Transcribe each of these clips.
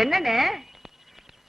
என்னண்ணே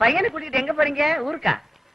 பையனை கூட்டிட்டு எங்க போறீங்க? ஊருக்கா?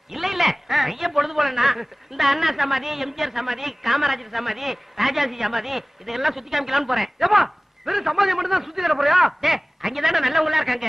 இல்ல இல்ல. ஐய பொழுது போலன்னா இந்த அண்ணா சமாதி எம்ஜிஆர் சமாதி காமராஜர் சமாதி ராஜாஜி சமாதி இதெல்லாம் சுத்தி காமிக்கலாம்னு போறேன். ஏப்பா வெறும் சமாதியம் மட்டும் தான் சுத்தி தர போறியா? டே அங்கதானே நல்லவங்களா இருக்காங்க.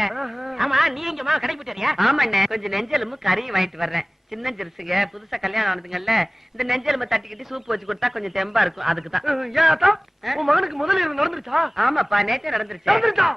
ஆமா நீ எங்கம்மா கடைக்கு போயிட்டியா? ஆமாண்ணே கொஞ்சம் நெஞ்செலும்பு கறியும் வாங்கிட்டு வர்றேன். சின்ன ஜெருசுங்க புதுசா கல்யாணம் ஆனதுங்கல்ல இந்த நெஞ்செலும்பு தட்டிக்கிட்டு சூப்பு வச்சு கொடுத்தா கொஞ்சம் தெம்பா இருக்கும் அதுக்கு தான் ஏன்? உன் மகனுக்கு முதலில் நடந்துருச்சா? ஆமாப்பா நேத்தே நடந்துருச்சு. நடந்துருச்சா.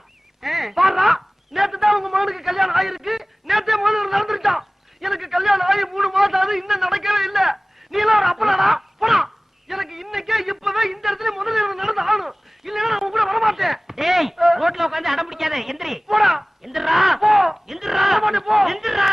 பாருடா நேத்து தான் உங்க மகனுக்கு கல்யாணம் ஆயிருக்கு. நேத்தே முதலில் நடந்துருச்சா எனக்கு கல்யாணம் ஆகி மூணு மாசம் ஆகுது இன்னும் நடக்கவே இல்ல. நீ எல்லாம் ஒரு அப்பலாடா போடா. எனக்கு இன்னைக்கே இப்பவே இந்த இடத்துல முதலில் நடந்து ஆகணும். இல்லைன்னா நான் உன் கூட வரமாட்டேன். டேய் ரோட்ல உட்கார்ந்து அடம் பிடிக்காத எந்திரி. போடா. எந்திரா. போ. எந்திரா. போ. எந்திரா.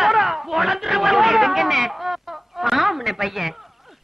போடா. பையன்.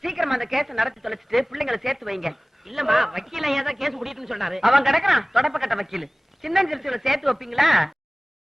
சீக்கிரமா அந்த கேஸ நடத்தி தொலைச்சிட்டு பிள்ளைங்களை சேர்த்து வைங்க. இல்லம்மா வக்கீல ஏதா கேஸ் முடியுதுன்னு சொன்னாரு அவன் கிடக்குறான் தொடப்பக்கட்ட வக்கீல். சின்ன ஜெருசுல சேர்த்து வைப்பீங்களா?